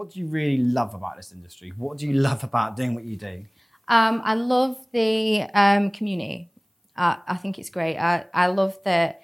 what do you really love about this industry? What do you love about doing what you do? Um, I love the um, community. Uh, I think it's great. I, I love that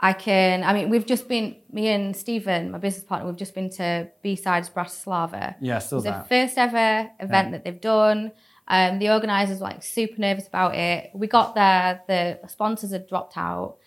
I can. I mean, we've just been me and Stephen, my business partner. We've just been to BSides Bratislava. Yeah, still It's the that. first ever event that they've done. Um, the organisers were like super nervous about it. We got there, the sponsors had dropped out,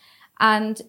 and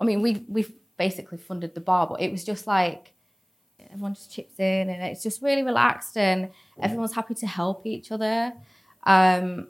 I mean, we we basically funded the bar, but it was just like everyone just chips in, and it's just really relaxed, and everyone's happy to help each other. Um,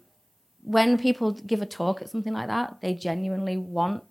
when people give a talk at something like that, they genuinely want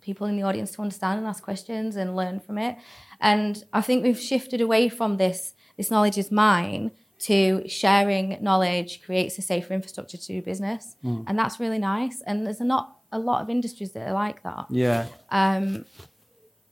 people in the audience to understand and ask questions and learn from it. And I think we've shifted away from this this knowledge is mine to sharing knowledge creates a safer infrastructure to do business. And that's really nice. And there's not a lot of industries that are like that. Yeah. Um,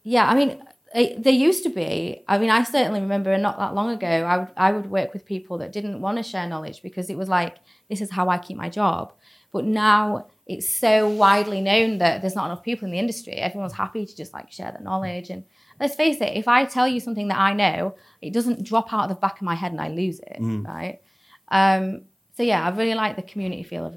yeah, I mean, there used to be. I mean, I certainly remember not that long ago, I would I would work with people that didn't want to share knowledge because it was like this is how I keep my job. But now it's so widely known that there's not enough people in the industry. Everyone's happy to just like share the knowledge. And let's face it, if I tell you something that I know, it doesn't drop out of the back of my head and I lose it, right? Um, so yeah, I really like the community feel of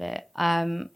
it. Um,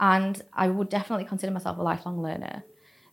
and I would definitely consider myself a lifelong learner.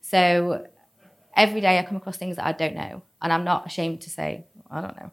So every day I come across things that I don't know, and I'm not ashamed to say I don't know.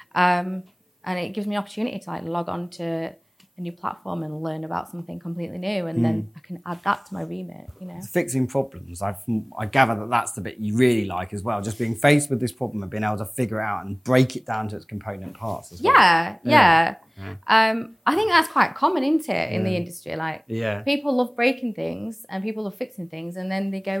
Um, and it gives me an opportunity to like log on to a new platform and learn about something completely new, and then I can add that to my remit. You know, Fixing problems. I I gather that that's the bit you really like as well. Just being faced with this problem and being able to figure it out and break it down to its component parts as well. yeah, yeah. Yeah. Um, I think that's quite common, isn't it, in the industry? Like Yeah. people love breaking things and people love fixing things, and then they go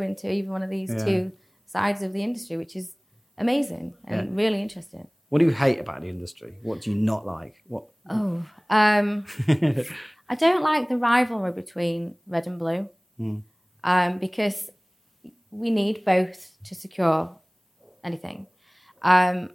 into either one of these Yeah. two sides of the industry, which is amazing and really interesting. What do you hate about the industry? What do you not like? What? Oh, um, I don't like the rivalry between red and blue um, because we need both to secure anything. Um,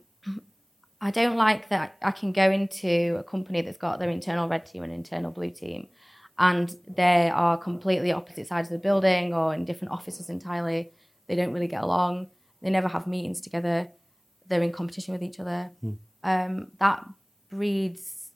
I don't like that I can go into a company that's got their internal red team and internal blue team, and they are completely opposite sides of the building or in different offices entirely. They don't really get along. They never have meetings together. They're in competition with each other. Um, that breeds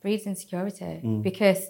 breeds insecurity because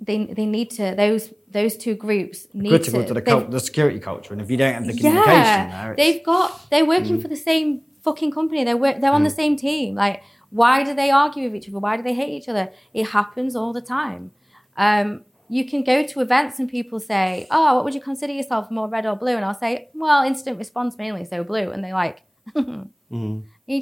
they they need to those those two groups need Critical to, to the, cult, the security culture, and if you don't have the communication there, yeah, it's, they've got they're working Mm. for the same fucking company. They're work, they're on the same team. Like, why do they argue with each other? Why do they hate each other? It happens all the time. Um, you can go to events and people say, "Oh, what would you consider yourself, more red or blue?" And I'll say, "Well, incident response mainly, so blue." And they're like, Mm. you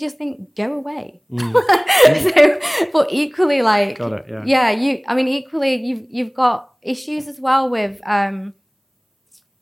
just think, "Go away." so, but equally, like, Got it, yeah. yeah, you. I mean, equally, you've you've got issues as well with. Um,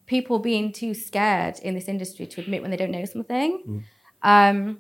people being too scared in this industry to admit when they don't know something. Um,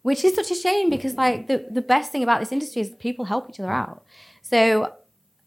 which is such a shame because like the, the best thing about this industry is people help each other out. So,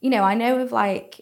you know, I know of like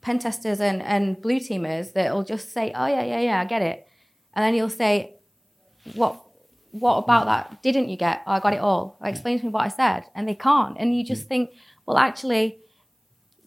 pen testers and, and blue teamers that will just say, Oh yeah, yeah, yeah, I get it. And then you'll say, What what about that didn't you get? Oh, I got it all. Or explain to me what I said. And they can't. And you just think, well actually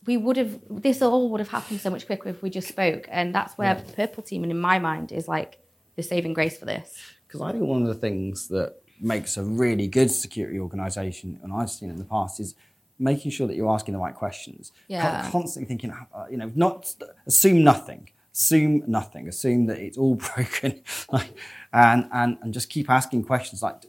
we would have this all would have happened so much quicker if we just spoke. And that's where purple teaming in my mind is like the saving grace for this. Because I think one of the things that makes a really good security organisation, and I've seen in the past, is making sure that you're asking the right questions. Yeah. constantly thinking, uh, you know, not assume nothing. Assume nothing. Assume that it's all broken, like, and and and just keep asking questions, like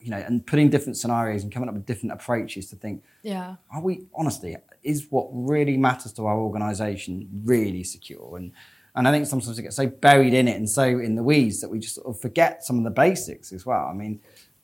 you know, and putting different scenarios and coming up with different approaches to think. Yeah. Are we honestly? Is what really matters to our organisation really secure? And and I think sometimes we get so buried in it and so in the weeds that we just sort of forget some of the basics as well. I mean,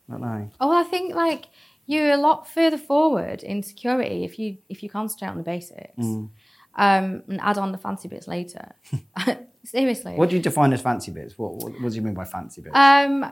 I don't know. Oh, I think like you're a lot further forward in security if you if you concentrate on the basics Mm. um, and add on the fancy bits later. Seriously. What do you define as fancy bits? What, what, what do you mean by fancy bits? Um,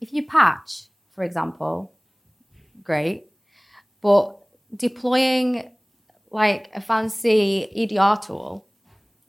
if you patch, for example, great, but deploying like a fancy EDR tool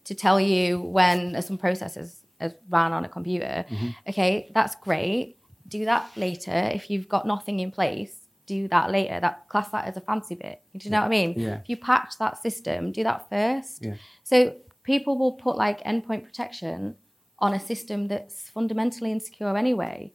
to tell you when some processes has ran on a computer, okay, that's great. Do that later. If you've got nothing in place, do that later. That class that as a fancy bit. Do you know what I mean? Yeah. If you patch that system, do that first. Yeah. So people will put like endpoint protection on a system that's fundamentally insecure anyway.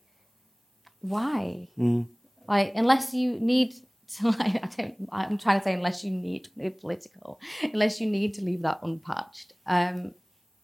Why? Mm. Like, unless you need to, like, I don't, I'm trying to say, unless you need to be political, unless you need to leave that unpatched. Um,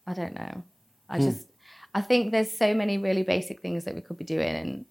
I don't know. I just, I think there's so many really basic things that we could be doing, and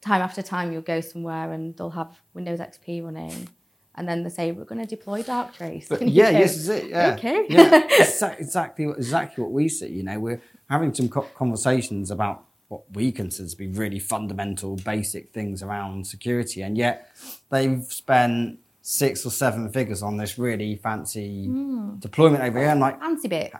time after time you'll go somewhere and they'll have Windows XP running, and then they say we're going to deploy Darktrace. But yeah, go, yes, is it. Yeah. Okay. yeah, exactly, what- exactly what we see. You know, we're having some conversations about what we consider to be really fundamental, basic things around security, and yet they've spent six or seven figures on this really fancy Hmm. deployment over here. I'm like, Fancy bit.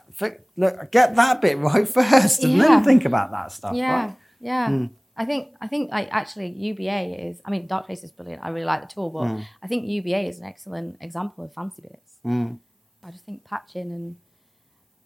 look, get that bit right first, and Yeah. then think about that stuff. Yeah, Right? yeah. I think I think like actually UBA is. I mean, Darktrace is brilliant. I really like the tool, but I think UBA is an excellent example of fancy bits. Mm. I just think patching and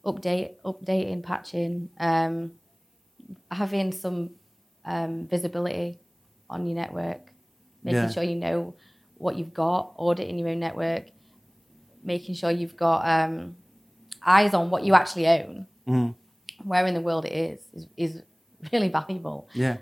update, updating, patching, um, having some um, visibility on your network, making Yeah. sure you know what you've got, auditing your own network, making sure you've got um, eyes on what you actually own, Mm. where in the world it is, is, is really valuable. Yeah.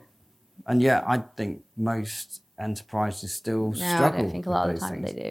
And yeah, I think most enterprises still No, struggle. I don't think a lot of the time things. they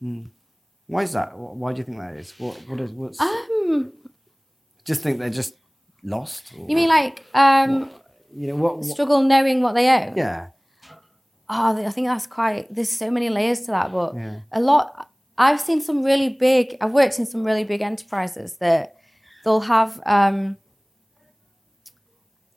do. Why is that? Why do you think that is? What? What is? What's? Um, just think they're just lost. or- you mean like um, You know what? what struggle knowing what they own? yeah. Oh, I think that's quite. There's so many layers to that, but Yeah. a lot. I've seen some really big. I've worked in some really big enterprises that they'll have, um,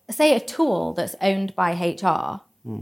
say, a tool that's owned by HR, hmm.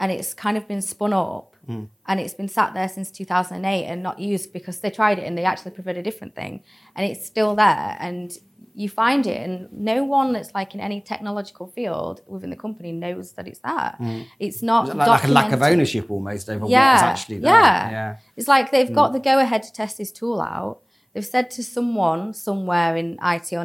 and it's kind of been spun up, hmm. and it's been sat there since 2008 and not used because they tried it and they actually preferred a different thing, and it's still there, and you find it, and no one that's like in any technological field within the company knows that it's there. It's not Is it like, like a lack of ownership almost over Yeah, what's actually there. yeah. Yeah. It's like they've got the go ahead to test this tool out. They've said to someone somewhere in IT or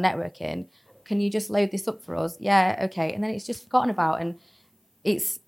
networking, "Can you just load this up for us?" Yeah, okay. And then it's just forgotten about, and it's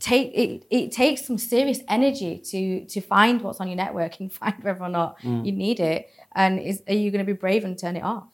take it, it takes some serious energy to to find what's on your network and find whether or not Mm. you need it. And is are you going to be brave and turn it off?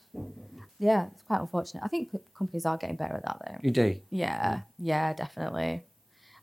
Yeah, it's quite unfortunate. I think companies are getting better at that though. You do. Yeah, yeah, definitely.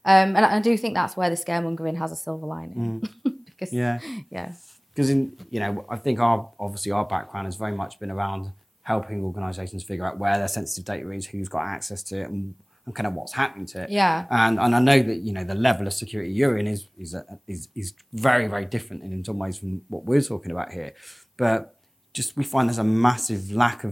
Um, and I do think that's where the scaremongering has a silver lining. because, yeah. Mm. Yeah. Because in you know, I think our obviously our background has very much been around helping organisations figure out where their sensitive data is, who's got access to it, and, and kind of what's happening to it. Yeah. And and I know that you know the level of security you're in is is is is very very different in some ways from what we're talking about here, but. Just we find there's a massive lack of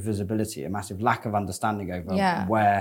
visibility, a massive lack of understanding over Yeah. where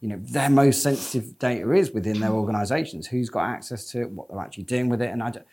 you know their most sensitive data is within their organisations. Who's got access to it? What they're actually doing with it? And I don't,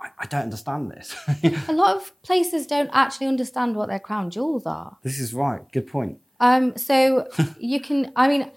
I, I don't understand this. A lot of places don't actually understand what their crown jewels are. this is right. Good point. Um, so you can, I mean,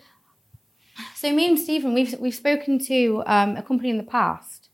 so me and Stephen, we've we've spoken to um, a company in the past,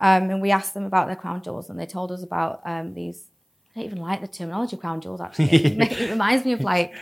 um, and we asked them about their crown jewels, and they told us about um, these. I don't even like the terminology crown jewels. Actually, it reminds me of like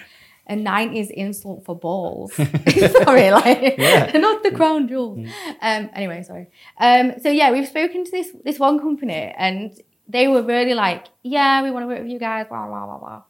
a '90s insult for balls. sorry, like not the crown jewels. Um, anyway, sorry. Um, so yeah, we've spoken to this this one company, and they were really like, "Yeah, we want to work with you guys." Blah blah blah blah.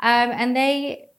Um, and they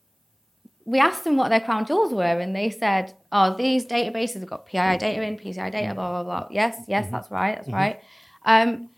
we asked them what their crown jewels were, and they said, "Oh, these databases have got PII data in, PCI data, blah blah blah." Yes, yes, that's right, that's right. Um,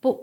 but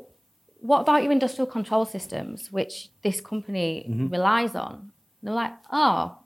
what about your industrial control systems, which this company mm-hmm. relies on? They're like, "Oh,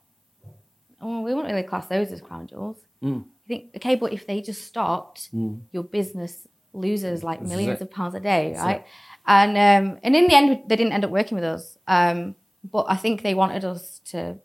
well, we wouldn't really class those as crown jewels." Mm. You think, okay, but if they just stopped, mm. your business loses like millions it. of pounds a day, That's right? And um, and in the end, they didn't end up working with us. Um, but I think they wanted us to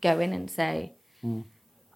go in and say, mm.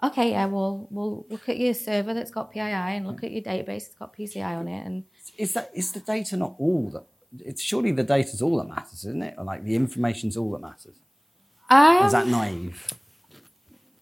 okay, yeah, we'll we'll look at your server that's got PII and look at your database that's got PCI on it, and Is that is the data not all that? It's surely the data's all that matters, isn't it? Or like the information's all that matters. um, Is that naive?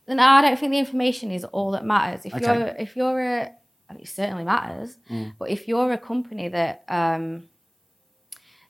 No, I don't think the information is all that matters. If Okay. you're if you're a, I mean, it certainly matters. But if you're a company that, um,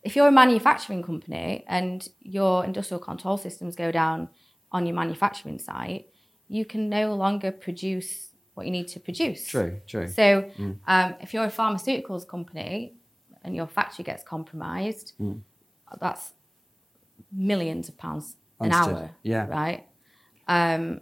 if you're a manufacturing company and your industrial control systems go down on your manufacturing site, you can no longer produce what you need to produce. True, true. So um, if you're a pharmaceuticals company and your factory gets compromised, that's millions of pounds an Understood. hour. Yeah. Right. Um,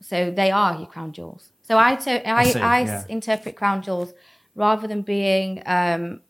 so they are your crown jewels. So I to, I, see, I, yeah. interpret crown jewels rather than being um,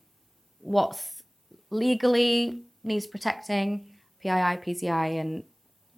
what's legally needs protecting, PII, PCI, and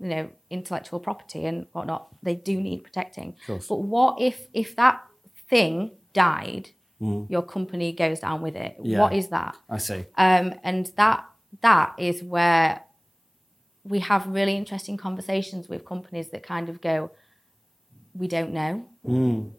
you know intellectual property and whatnot. They do need protecting. But what if if that thing died? Your company goes down with it. Mm. Yeah. What is that? I see. Um, and that that is where we have really interesting conversations with companies that kind of go, we don't know. Mm.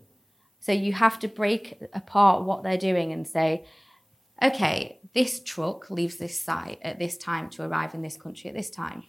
So you have to break apart what they're doing and say, okay, this truck leaves this site at this time to arrive in this country at this time.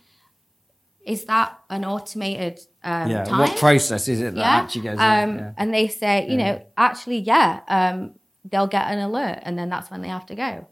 Is that an automated um, Yeah. time? What process is it that yeah. actually goes um? Yeah. And they say, you know, actually, yeah, um, they'll get an alert and then that's when they have to go.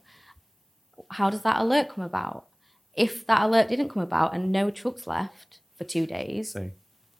How does that alert come about? If that alert didn't come about and no trucks left for two days, So,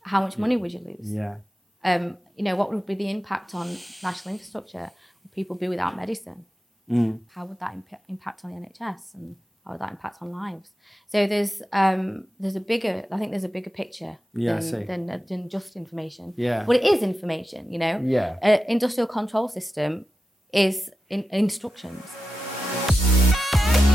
how much money would you lose? yeah. Um, you know, what would be the impact on national infrastructure? Would people be without medicine? Mm. How would that imp- impact on the NHS and how would that impact on lives? So there's um, there's a bigger, I think there's a bigger picture Yeah, than, than, than just information. Yeah. But it is information, you know. Yeah. An industrial control system is in, instructions.